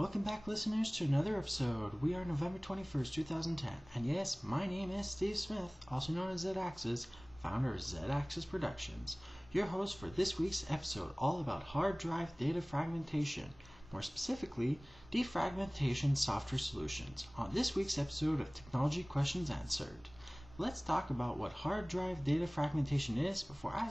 Welcome back, listeners, to another episode. We are November 21st, 2010, and yes, my name is Steve Smith, also known as Z Axis, founder of Z Axis Productions, your host for this week's episode, all about hard drive data fragmentation, more specifically, defragmentation software solutions. On this week's episode of Technology Questions Answered, let's talk about what hard drive data fragmentation is before I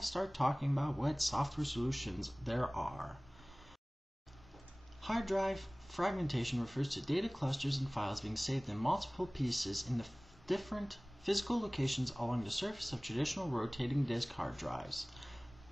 start talking about what software solutions there are. Hard drive fragmentation refers to data clusters and files being saved in multiple pieces in the different physical locations along the surface of traditional rotating disk hard drives,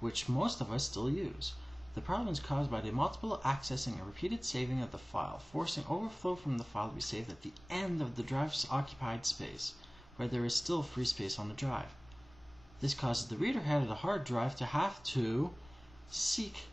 which most of us still use. The problem is caused by the multiple accessing and repeated saving of the file, forcing overflow from the file to be saved at the end of the drive's occupied space, where there is still free space on the drive. This causes the reader head of the hard drive to have to seek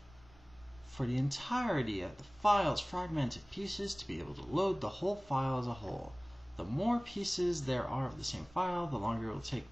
for the entirety of the file's fragmented pieces to be able to load the whole file as a whole. The more pieces there are of the same file, the longer it will take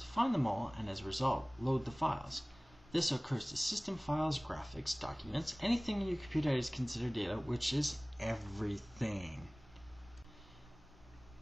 to find them all and as a result, load the files. This occurs to system files, graphics, documents, anything in your computer that is considered data, which is everything.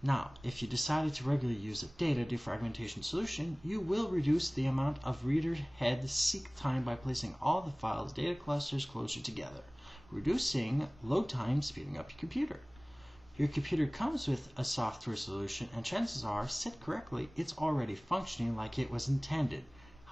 Now, if you decided to regularly use a data defragmentation solution, you will reduce the amount of reader head seek time by placing all the files data clusters closer together, reducing load time, speeding up your computer. Your computer comes with a software solution and chances are, set correctly, it's already functioning like it was intended.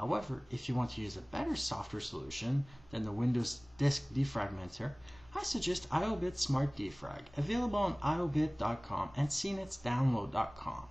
However, if you want to use a better software solution than the Windows Disk Defragmenter, I suggest IOBIT Smart Defrag, available on iobit.com and cnetsdownload.com.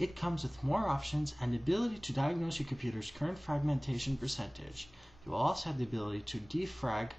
It comes with more options and the ability to diagnose your computer's current fragmentation percentage. You will also have the ability to defrag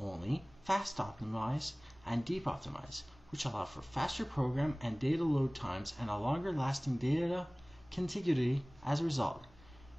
only, fast optimize, and deep optimize, which allow for faster program and data load times and a longer lasting data contiguity as a result.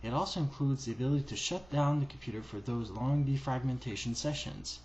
It also includes the ability to shut down the computer for those long defragmentation sessions.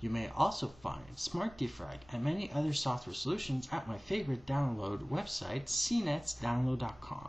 You may also find Smart Defrag and many other software solutions at my favorite download website, cnetsdownload.com.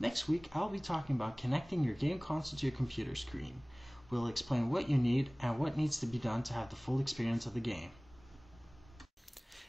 Next week, I'll be talking about connecting your game console to your computer screen. We'll explain what you need and what needs to be done to have the full experience of the game.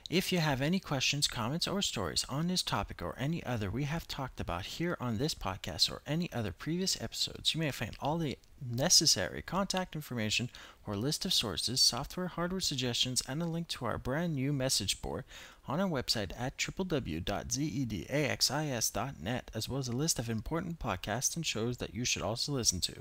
If you have any questions, comments, or stories on this topic or any other we have talked about here on this podcast or any other previous episodes, you may find all the necessary contact information or list of sources, software, hardware suggestions, and a link to our brand new message board on our website at www.zedaxis.net, as well as a list of important podcasts and shows that you should also listen to.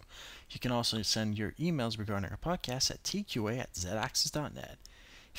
You can also send your emails regarding our podcast at tqa at zaxis.net.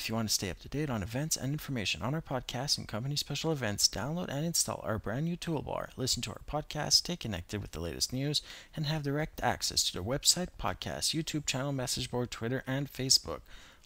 If you want to stay up to date on events and information on our podcast and company special events, download and install our brand new toolbar, listen to our podcast, stay connected with the latest news, and have direct access to the website, podcast, YouTube channel, message board, Twitter, and Facebook.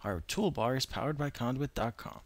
Our toolbar is powered by Conduit.com.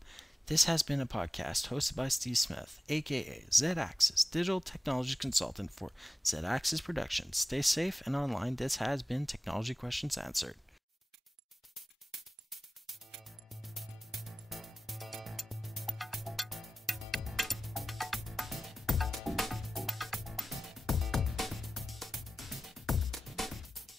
This has been a podcast hosted by Steve Smith, aka Z Axis, digital technology consultant for Z Axis Productions. Stay safe and online. This has been Technology Questions Answered.